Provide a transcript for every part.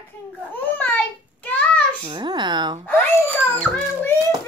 hair can go. Oh my gosh! Wow. I don't believe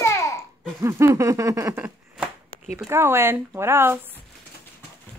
it. Keep it going. What else?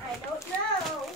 I don't know.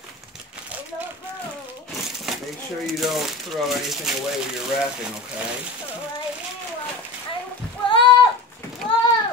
I don't know. Make sure you don't throw anything away when you're wrapping, okay? Oh, I want. I whoa, whoa.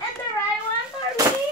And the right one for me.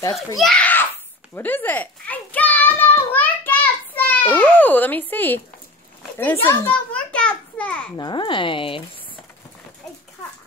That's for you. Yes! What is it? I got a workout set. Ooh, let me see. It's There's a a- yoga workout set. Nice. It co-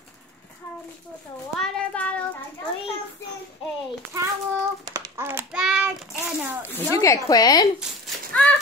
comes with a water bottle, weights, a towel, a bag, and a. Did you get Quinn? Ah,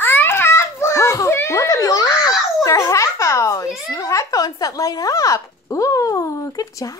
I have one Oh, too. look at you. Wow, They're headphones. New headphones that light up. Ooh, good job.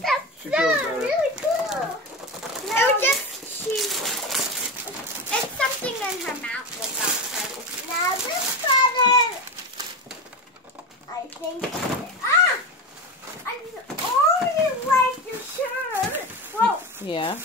That's She so really cool. Think. Ah! I only like your shirt. Whoa, Yeah.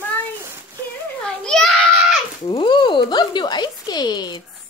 my Yes! Ooh, look, new ice skates.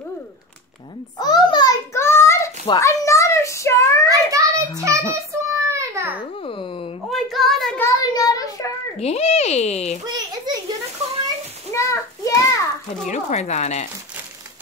Ooh. Fancy. Oh my god! What? Another shirt! I got a tennis one! Ooh. Oh my god, I got another shirt! Yay. Wait, is it unicorn? No, yeah. Had Cool. unicorns on it.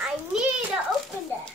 I need to open this.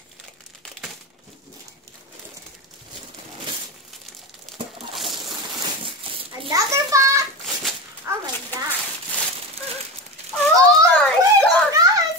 Another box? Oh my god. Oh, my god!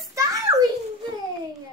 styling thing!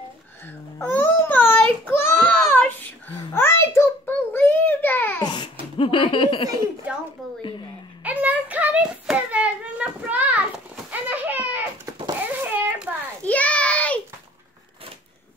Oh my gosh! I don't believe it! Why do you say you don't believe it? And the cutting scissors and the brush and the hair and hair bun. Yay!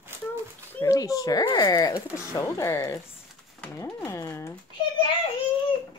So cute. Pretty shirt. Look at the shoulders. Yeah. He didn't.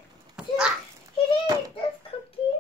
Ah, he didn't eat this cookie.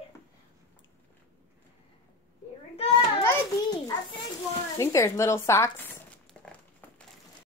Here we go. What are these? A big one. I think there's little socks